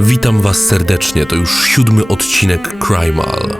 Witam Was serdecznie, to już siódmy odcinek Crimal.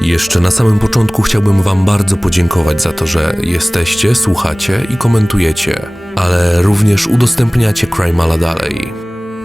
Jeszcze na samym początku chciałbym Wam bardzo podziękować za to, że jesteście, słuchacie i komentujecie, ale również udostępniacie Crimala dalej.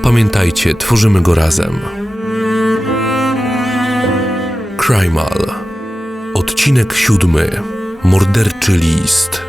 Pamiętajcie, tworzymy go razem. Crimal. Odcinek siódmy. Morderczy list.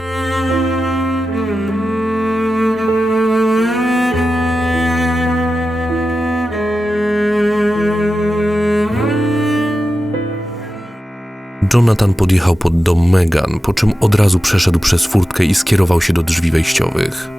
Jonathan podjechał pod dom Megan, po czym od razu przeszedł przez furtkę i skierował się do drzwi wejściowych.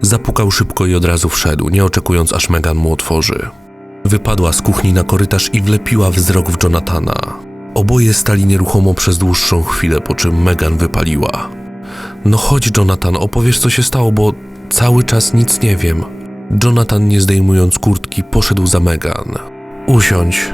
Zapukał szybko i od razu wszedł, nie oczekując aż Megan mu otworzy. Wypadła z kuchni na korytarz i wlepiła wzrok w Jonathana. Oboje stali nieruchomo przez dłuższą chwilę, po czym Megan wypaliła. No chodź, Jonathan, opowiesz co się stało, bo cały czas nic nie wiem. Jonathan, nie zdejmując kurtki, poszedł za Megan. Usiądź.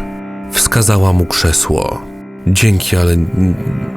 Wskazała mu krzesło. Dzięki, ale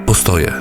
postoję.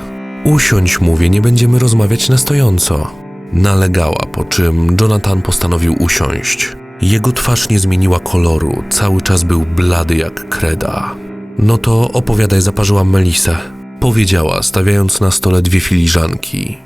Usiądź, mówię, nie będziemy rozmawiać na stojąco. Nalegała, po czym Jonathan postanowił usiąść. Jego twarz nie zmieniła koloru, cały czas był blady jak kreda. No to opowiadaj, zaparzyłam Melisę. Powiedziała, stawiając na stole dwie filiżanki.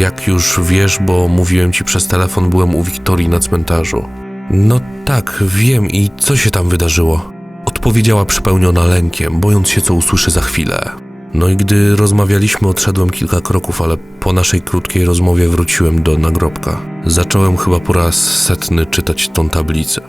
Jak już wiesz, bo mówiłem ci przez telefon, byłem u Wiktorii na cmentarzu. No tak, wiem i co się tam wydarzyło? Odpowiedziała przypełniona lękiem, bojąc się, co usłyszy za chwilę. No i gdy rozmawialiśmy, odszedłem kilka kroków, ale po naszej krótkiej rozmowie wróciłem do nagrobka. Zacząłem chyba po raz setny czytać tą tablicę.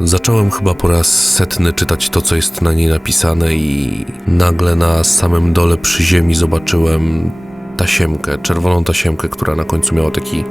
Zacząłem chyba po raz setny czytać to, co jest na niej napisane, i nagle na samym dole przy ziemi zobaczyłem tasiemkę, czerwoną tasiemkę, która na końcu miała taki,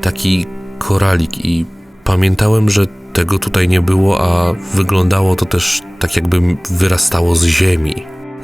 taki koralik, i pamiętałem, że tego tutaj nie było, a wyglądało to też tak, jakby wyrastało z ziemi.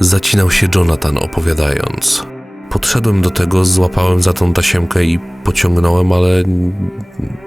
Zacinał się Jonathan, opowiadając. Podszedłem do tego, złapałem za tą tasiemkę i pociągnąłem, ale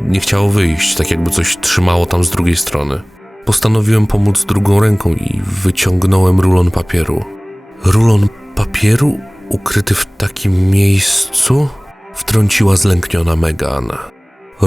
nie chciało wyjść, tak jakby coś trzymało tam z drugiej strony. Postanowiłem pomóc drugą ręką i wyciągnąłem rulon papieru. Rulon papieru ukryty w takim miejscu? Wtrąciła zlękniona Megan.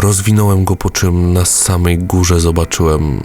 Rozwinąłem go, po czym na samej górze zobaczyłem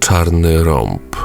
czarny rąb,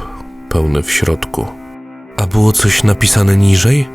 pełny w środku. A było coś napisane niżej?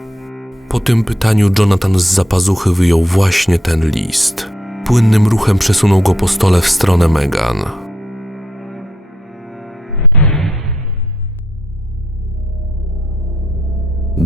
Po tym pytaniu Jonathan z zapazuchy wyjął właśnie ten list. Płynnym ruchem przesunął go po stole w stronę Megan.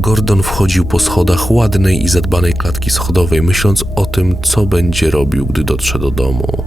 Gordon wchodził po schodach ładnej i zadbanej klatki schodowej, myśląc o tym, co będzie robił, gdy dotrze do domu.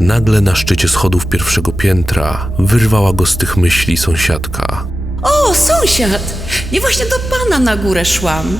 Nagle na szczycie schodów pierwszego piętra wyrwała go z tych myśli sąsiadka. O, sąsiad! Ja właśnie do pana na górę szłam.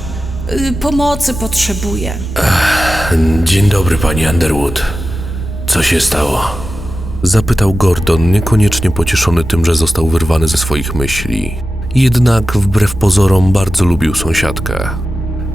Y, pomocy potrzebuję. Dzień dobry, pani Underwood. Co się stało? Zapytał Gordon, niekoniecznie pocieszony tym, że został wyrwany ze swoich myśli. Jednak wbrew pozorom bardzo lubił sąsiadkę.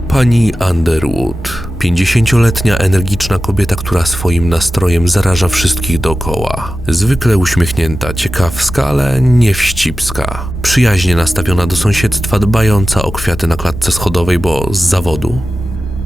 Pani Underwood, 50-letnia energiczna kobieta, która swoim nastrojem zaraża wszystkich dookoła. Zwykle uśmiechnięta, ciekawska, ale nie wścibska. Przyjaźnie nastawiona do sąsiedztwa, dbająca o kwiaty na klatce schodowej, bo z zawodu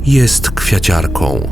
jest kwiaciarką.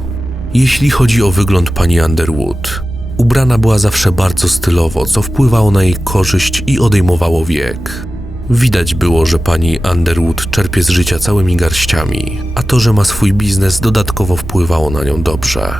Jeśli chodzi o wygląd pani Underwood, ubrana była zawsze bardzo stylowo, co wpływało na jej korzyść i odejmowało wiek. Widać było, że pani Underwood czerpie z życia całymi garściami, a to, że ma swój biznes, dodatkowo wpływało na nią dobrze.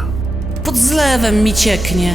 Pod zlewem mi cieknie.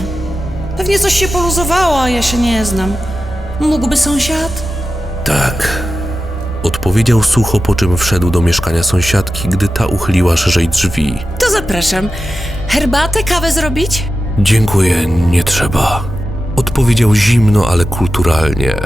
Pewnie coś się poluzowało, a ja się nie znam. Mógłby sąsiad? Tak. Odpowiedział sucho, po czym wszedł do mieszkania sąsiadki, gdy ta uchyliła szerzej drzwi. To zapraszam. Herbatę, kawę zrobić? Dziękuję, nie trzeba. Odpowiedział zimno, ale kulturalnie.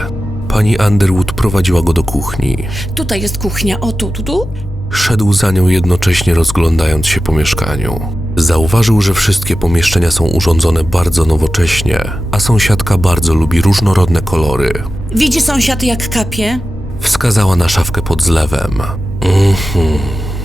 Pani Underwood prowadziła go do kuchni. Tutaj jest kuchnia. O, tu, tu, tu? Szedł za nią jednocześnie rozglądając się po mieszkaniu. Zauważył, że wszystkie pomieszczenia są urządzone bardzo nowocześnie, a sąsiadka bardzo lubi różnorodne kolory. Widzi sąsiad jak kapie? Wskazała na szafkę pod zlewem. Mhm.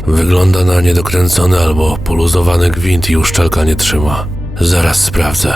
Wygląda na niedokręcony albo poluzowany gwint i uszczelka nie trzyma. Zaraz sprawdzę.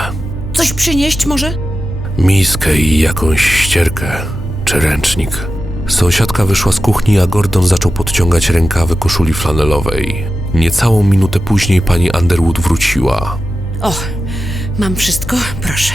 Coś przynieść może? Miskę i jakąś ścierkę czy ręcznik. Sąsiadka wyszła z kuchni, a Gordon zaczął podciągać rękawy koszuli flanelowej. Niecałą minutę później pani Underwood wróciła. O, mam wszystko, proszę.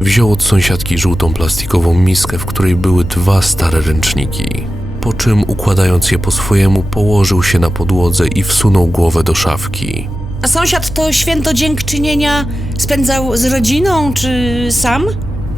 Wziął od sąsiadki żółtą plastikową miskę, w której były dwa stare ręczniki. Po czym, układając je po swojemu, położył się na podłodze i wsunął głowę do szafki. A sąsiad to święto dziękczynienia spędzał z rodziną, czy sam?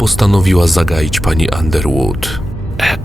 Postanowiła zagaić pani Underwood. E, e,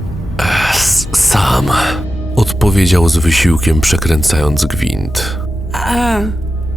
sam. Odpowiedział z wysiłkiem, przekręcając gwint. A,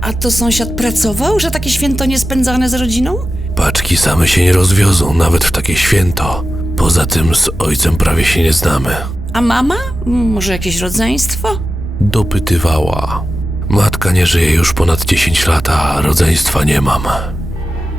a to sąsiad pracował, że takie święto nie spędzane z rodziną? Paczki same się nie rozwiozą, nawet w takie święto. Poza tym z ojcem prawie się nie znamy. A mama? Może jakieś rodzeństwo? Dopytywała. Matka nie żyje już ponad 10 lat, a rodzeństwa nie mam.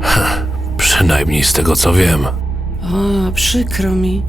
Heh, przynajmniej z tego co wiem. O, przykro mi.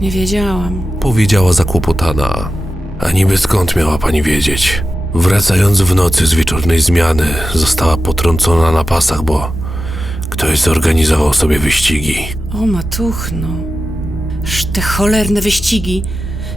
Nie wiedziałam. Powiedziała zakłopotana. A niby skąd miała pani wiedzieć? Wracając w nocy z wieczornej zmiany, została potrącona na pasach, bo ktoś zorganizował sobie wyścigi. O, matuchno. Ż te cholerne wyścigi.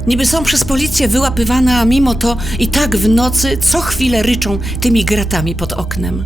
Niby są przez policję wyłapywane, a mimo to i tak w nocy co chwilę ryczą tymi gratami pod oknem.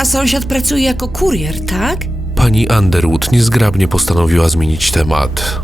A sąsiad pracuje jako kurier, tak? Pani Underwood niezgrabnie postanowiła zmienić temat.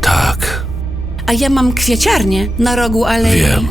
Tak, A ja mam kwiaciarnię na rogu alei. wiem.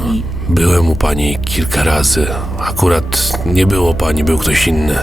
Byłem u pani kilka razy. Akurat nie było pani, był ktoś inny.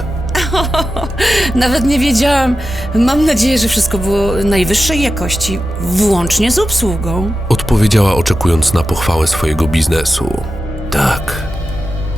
Nawet nie wiedziałam. Mam nadzieję, że wszystko było najwyższej jakości, włącznie z obsługą. Odpowiedziała, oczekując na pochwałę swojego biznesu. Tak,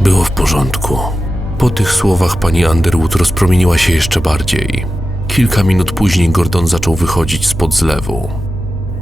było w porządku. Po tych słowach pani Underwood rozpromieniła się jeszcze bardziej. Kilka minut później Gordon zaczął wychodzić spod zlewu.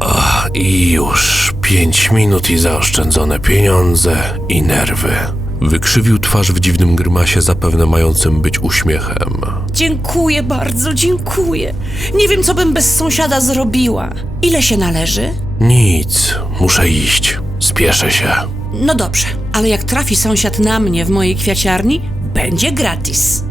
Ach, i już pięć minut i zaoszczędzone pieniądze i nerwy. Wykrzywił twarz w dziwnym grymasie, zapewne mającym być uśmiechem. Dziękuję bardzo, dziękuję. Nie wiem, co bym bez sąsiada zrobiła. Ile się należy? Nic, muszę iść. Spieszę się. No dobrze, ale jak trafi sąsiad na mnie w mojej kwiaciarni, będzie gratis.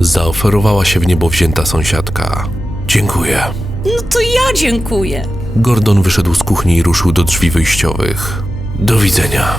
Zaoferowała się w niebo wzięta sąsiadka. Dziękuję. No to ja dziękuję. Gordon wyszedł z kuchni i ruszył do drzwi wyjściowych. Do widzenia.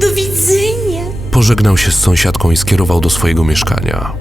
Do widzenia. Pożegnał się z sąsiadką i skierował do swojego mieszkania.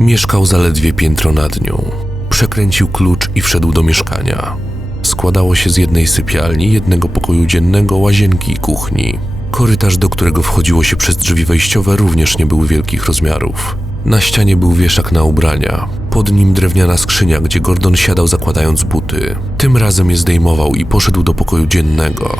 Mieszkał zaledwie piętro nad nią. Przekręcił klucz i wszedł do mieszkania. Składało się z jednej sypialni, jednego pokoju dziennego, łazienki i kuchni. Korytarz, do którego wchodziło się przez drzwi wejściowe, również nie był wielkich rozmiarów. Na ścianie był wieszak na ubrania. Pod nim drewniana skrzynia, gdzie Gordon siadał zakładając buty. Tym razem je zdejmował i poszedł do pokoju dziennego.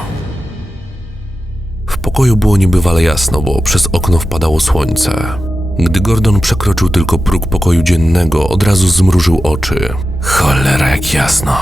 W pokoju było niebywale jasno, bo przez okno wpadało słońce. Gdy Gordon przekroczył tylko próg pokoju dziennego, od razu zmrużył oczy. Cholera, jak jasno.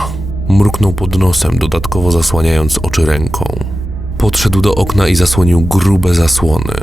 Mruknął pod nosem, dodatkowo zasłaniając oczy ręką. Podszedł do okna i zasłonił grube zasłony.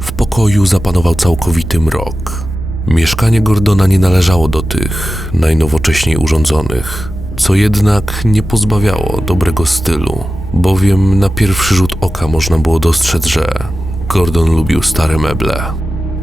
W pokoju zapanował całkowity mrok. Mieszkanie Gordona nie należało do tych najnowocześniej urządzonych, co jednak nie pozbawiało dobrego stylu, bowiem na pierwszy rzut oka można było dostrzec, że Gordon lubił stare meble.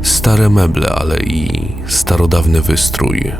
Stare meble, ale i starodawny wystrój.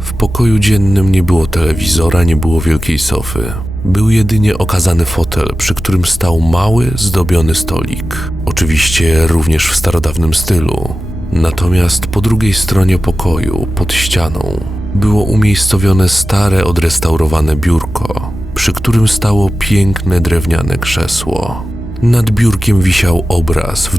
W pokoju dziennym nie było telewizora, nie było wielkiej sofy. Był jedynie okazany fotel, przy którym stał mały, zdobiony stolik. Oczywiście również w starodawnym stylu. Natomiast po drugiej stronie pokoju, pod ścianą, było umiejscowione stare, odrestaurowane biurko, przy którym stało piękne drewniane krzesło. Nad biurkiem wisiał obraz w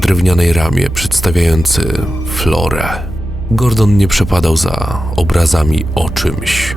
drewnianej ramie przedstawiający florę. Gordon nie przepadał za obrazami o czymś.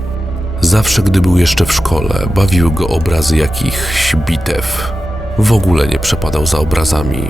Zawsze, gdy był jeszcze w szkole, bawiły go obrazy jakichś bitew. W ogóle nie przepadał za obrazami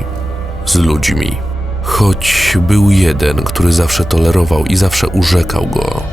z ludźmi. Choć był jeden, który zawsze tolerował i zawsze urzekał go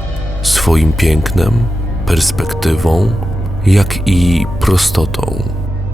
swoim pięknem, perspektywą, jak i prostotą.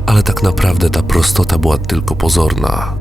Ale tak naprawdę ta prostota była tylko pozorna.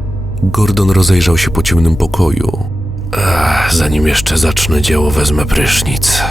Gordon rozejrzał się po ciemnym pokoju. Ach, zanim jeszcze zacznę dzieło, wezmę prysznic.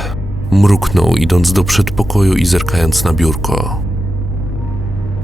Mruknął, idąc do przedpokoju i zerkając na biurko.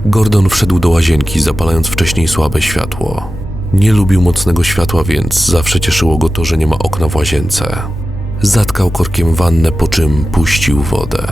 Gordon wszedł do łazienki, zapalając wcześniej słabe światło. Nie lubił mocnego światła, więc zawsze cieszyło go to, że nie ma okna w łazience. Zatkał korkiem wannę, po czym puścił wodę.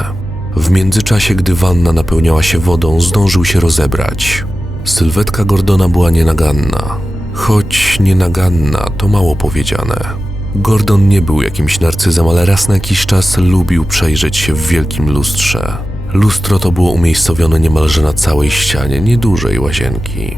W międzyczasie, gdy wanna napełniała się wodą, zdążył się rozebrać. Sylwetka Gordona była nienaganna. Choć nienaganna, to mało powiedziane. Gordon nie był jakimś narcyzem, ale raz na jakiś czas lubił przejrzeć się w wielkim lustrze. Lustro to było umiejscowione niemalże na całej ścianie niedużej łazienki.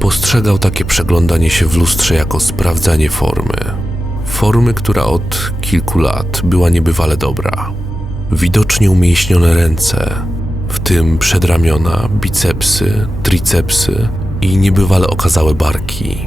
Postrzegał takie przeglądanie się w lustrze jako sprawdzanie formy. Formy, która od kilku lat była niebywale dobra. Widocznie umięśnione ręce, w tym przedramiona, bicepsy, tricepsy i niebywale okazałe barki.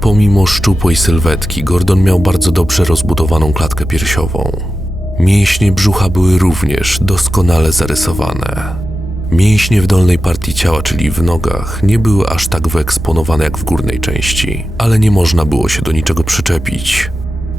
Pomimo szczupłej sylwetki, Gordon miał bardzo dobrze rozbudowaną klatkę piersiową. Mięśnie brzucha były również doskonale zarysowane. Mięśnie w dolnej partii ciała, czyli w nogach, nie były aż tak wyeksponowane jak w górnej części, ale nie można było się do niczego przyczepić.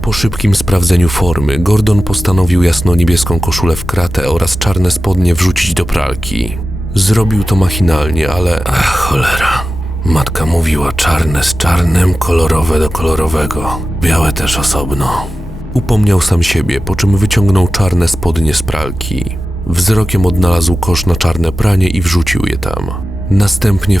Po szybkim sprawdzeniu formy, Gordon postanowił jasno-niebieską koszulę w kratę oraz czarne spodnie wrzucić do pralki. Zrobił to machinalnie, ale... Ach, cholera. Matka mówiła czarne z czarnym, kolorowe do kolorowego, białe też osobno. Upomniał sam siebie, po czym wyciągnął czarne spodnie z pralki. Wzrokiem odnalazł kosz na czarne pranie i wrzucił je tam. Następnie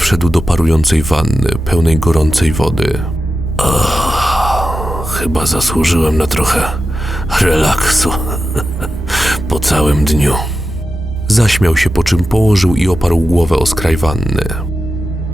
wszedł do parującej wanny, pełnej gorącej wody. Chyba zasłużyłem na trochę relaksu po całym dniu. Zaśmiał się, po czym położył i oparł głowę o skraj wanny.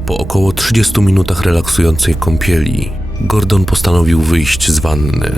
Po około 30 minutach relaksującej kąpieli, Gordon postanowił wyjść z wanny.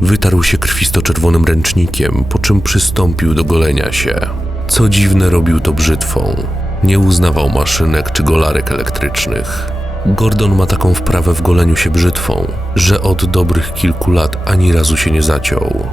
Wytarł się krwisto-czerwonym ręcznikiem, po czym przystąpił do golenia się. Co dziwne, robił to brzytwą. Nie uznawał maszynek czy golarek elektrycznych. Gordon ma taką wprawę w goleniu się brzytwą, że od dobrych kilku lat ani razu się nie zaciął.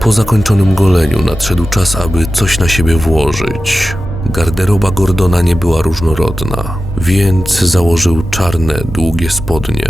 Po zakończonym goleniu nadszedł czas, aby coś na siebie włożyć. Garderoba Gordona nie była różnorodna, więc założył czarne, długie spodnie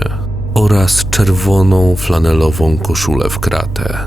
oraz czerwoną flanelową koszulę w kratę.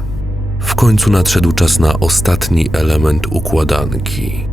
W końcu nadszedł czas na ostatni element układanki.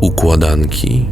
Układanki?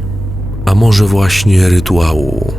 A może właśnie rytuału?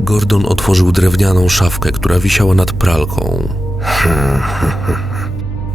Gordon otworzył drewnianą szafkę, która wisiała nad pralką.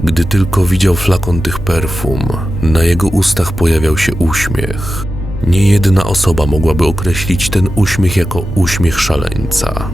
Gdy tylko widział flakon tych perfum, na jego ustach pojawiał się uśmiech. Nie jedna osoba mogłaby określić ten uśmiech jako uśmiech szaleńca.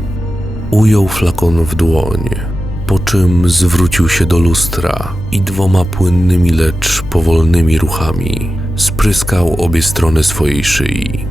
Ujął flakon w dłoń, po czym zwrócił się do lustra i dwoma płynnymi, lecz powolnymi ruchami spryskał obie strony swojej szyi.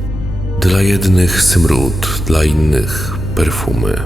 Dla jednych smród, dla innych perfumy.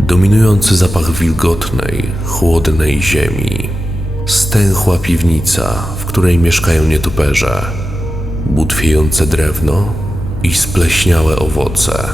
Dominujący zapach wilgotnej, chłodnej ziemi. Stęchła piwnica, w której mieszkają nietoperze. Butwiejące drewno i spleśniałe owoce.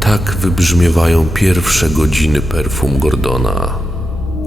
Tak wybrzmiewają pierwsze godziny perfum Gordona,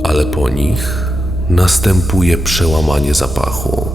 ale po nich następuje przełamanie zapachu.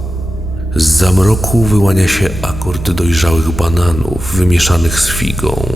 Z zamroku wyłania się akord dojrzałych bananów wymieszanych z figą.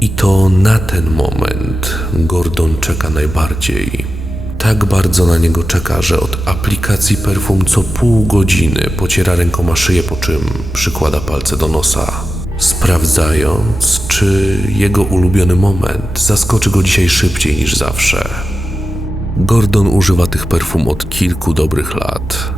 I to na ten moment Gordon czeka najbardziej. Tak bardzo na niego czeka, że od aplikacji perfum co pół godziny pociera rękoma szyję, po czym przykłada palce do nosa, sprawdzając, czy jego ulubiony moment zaskoczy go dzisiaj szybciej niż zawsze. Gordon używa tych perfum od kilku dobrych lat.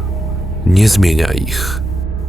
Nie zmienia ich.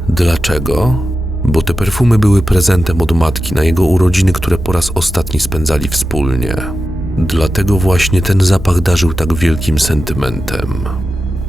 Dlaczego? Bo te perfumy były prezentem od matki na jego urodziny, które po raz ostatni spędzali wspólnie. Dlatego właśnie ten zapach darzył tak wielkim sentymentem.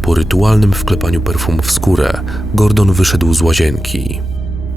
Po rytualnym wklepaniu perfum w skórę, Gordon wyszedł z łazienki.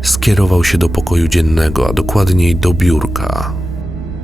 Skierował się do pokoju dziennego, a dokładniej do biurka.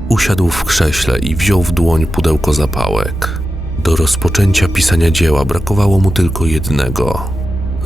Usiadł w krześle i wziął w dłoń pudełko zapałek. Do rozpoczęcia pisania dzieła brakowało mu tylko jednego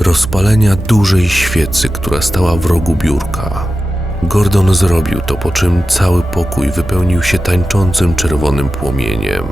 rozpalenia dużej świecy, która stała w rogu biurka. Gordon zrobił to, po czym cały pokój wypełnił się tańczącym czerwonym płomieniem.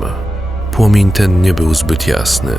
Płomień ten nie był zbyt jasny,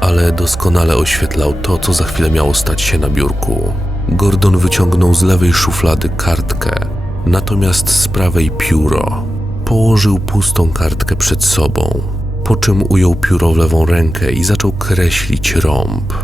ale doskonale oświetlał to, co za chwilę miało stać się na biurku. Gordon wyciągnął z lewej szuflady kartkę, natomiast z prawej pióro. Położył pustą kartkę przed sobą, po czym ujął pióro w lewą rękę i zaczął kreślić rąb.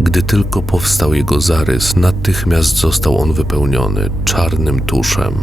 Gdy tylko powstał jego zarys, natychmiast został on wypełniony czarnym tuszem.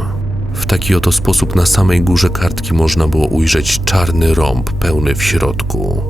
W taki oto sposób na samej górze kartki można było ujrzeć czarny rąb pełny w środku.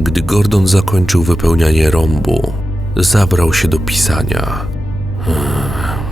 Gdy Gordon zakończył wypełnianie rąbu, zabrał się do pisania.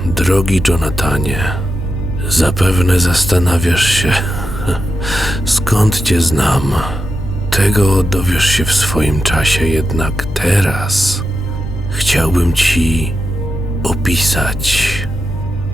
Drogi Jonathanie, zapewne zastanawiasz się, skąd cię znam. Tego dowiesz się w swoim czasie, jednak teraz chciałbym ci opisać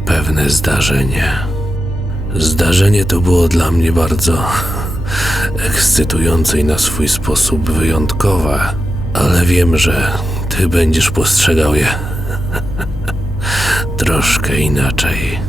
pewne zdarzenie. Zdarzenie to było dla mnie bardzo ekscytujące i na swój sposób wyjątkowe, ale wiem, że ty będziesz postrzegał je troszkę inaczej.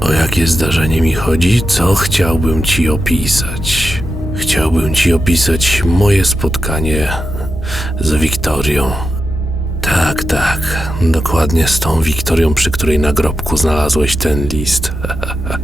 O jakie zdarzenie mi chodzi? Co chciałbym ci opisać? Chciałbym ci opisać moje spotkanie z Wiktorią. Tak, tak, dokładnie z tą Wiktorią, przy której nagrobku znalazłeś ten list.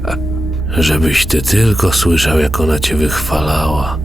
Żebyś ty tylko słyszał, jak ona cię wychwalała.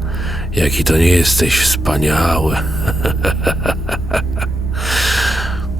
Jaki to nie jesteś wspaniały.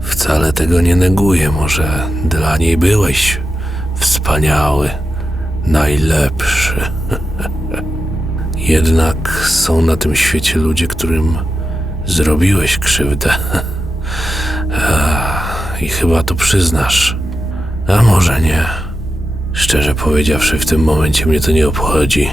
Wcale tego nie neguję, może dla niej byłeś wspaniały, najlepszy. Jednak są na tym świecie ludzie, którym zrobiłeś krzywdę. I chyba to przyznasz. A może nie. Szczerze powiedziawszy, w tym momencie mnie to nie obchodzi.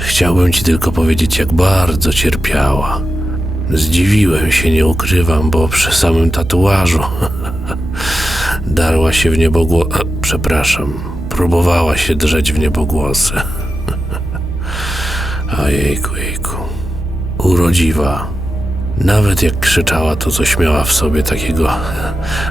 Chciałbym ci tylko powiedzieć, jak bardzo cierpiała. Zdziwiłem się, nie ukrywam, bo przy samym tatuażu darła się w niebogło... A, przepraszam, próbowała się drzeć w niebogłosy. Ojejku, jejku. Urodziwa. Nawet jak krzyczała, to coś miała w sobie takiego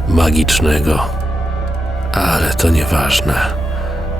magicznego. Ale to nieważne.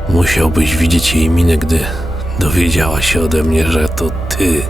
Musiałbyś widzieć jej minę, gdy dowiedziała się ode mnie, że to ty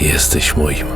jesteś moim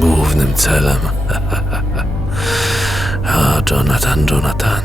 głównym celem. A, Jonathan, Jonathan.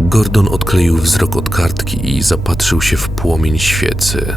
Gordon odkleił wzrok od kartki i zapatrzył się w płomień świecy.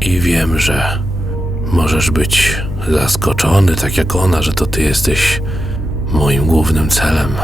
I wiem, że możesz być zaskoczony, tak jak ona, że to ty jesteś moim głównym celem.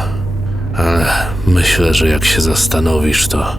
Ale myślę, że jak się zastanowisz, to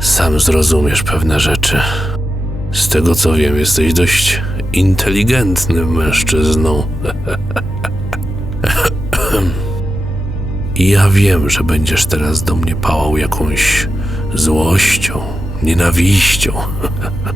sam zrozumiesz pewne rzeczy. Z tego co wiem, jesteś dość inteligentnym mężczyzną. I ja wiem, że będziesz teraz do mnie pałał jakąś złością, nienawiścią.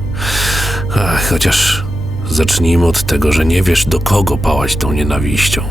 Ach, chociaż zacznijmy od tego, że nie wiesz do kogo pałać tą nienawiścią.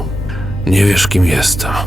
Nie wiesz, kim jestem.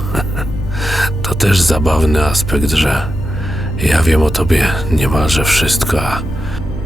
To też zabawny aspekt, że ja wiem o tobie niemalże wszystko, a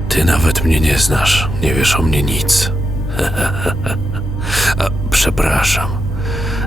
ty nawet mnie nie znasz, nie wiesz o mnie nic. a, przepraszam,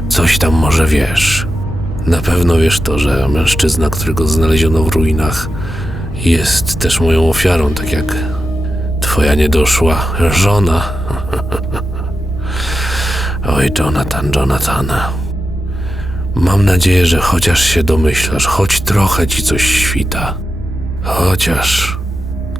coś tam może wiesz. Na pewno wiesz to, że mężczyzna, którego znaleziono w ruinach, jest też moją ofiarą, tak jak twoja niedoszła żona. Oj, Jonathan, Jonathan. Mam nadzieję, że chociaż się domyślasz, choć trochę ci coś świta. Chociaż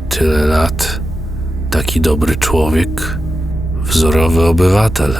tyle lat, taki dobry człowiek, wzorowy obywatel,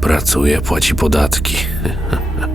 pracuje, płaci podatki.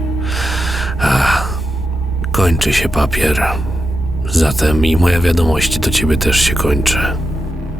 A, kończy się papier. Zatem i moja wiadomość do ciebie też się kończy.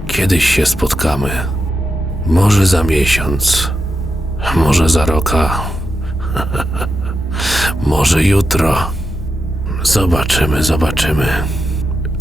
Kiedyś się spotkamy. Może za miesiąc, może za roka. Może jutro. Zobaczymy, zobaczymy.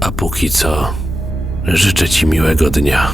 A póki co, życzę ci miłego dnia.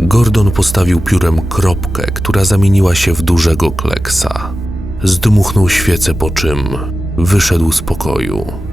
Gordon postawił piórem kropkę, która zamieniła się w dużego kleksa. Zdmuchnął świecę, po czym wyszedł z pokoju.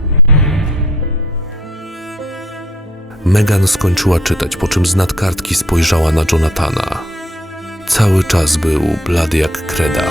Megan skończyła czytać, po czym z nadkartki spojrzała na Jonathana. Cały czas był blady jak kreda.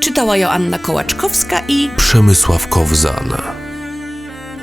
Czytała Joanna Kołaczkowska i Przemysław Kowzan.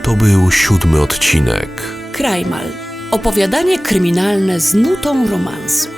To był siódmy odcinek. Krajmal. Opowiadanie kryminalne z nutą romansu.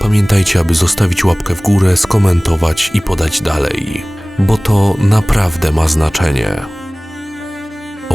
Pamiętajcie, aby zostawić łapkę w górę, skomentować i podać dalej, bo to naprawdę ma znaczenie.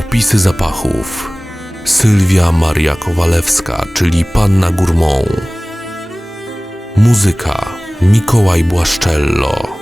Opisy zapachów. Sylwia Maria Kowalewska, czyli Panna Gourmand. Muzyka Mikołaj Błaszczello.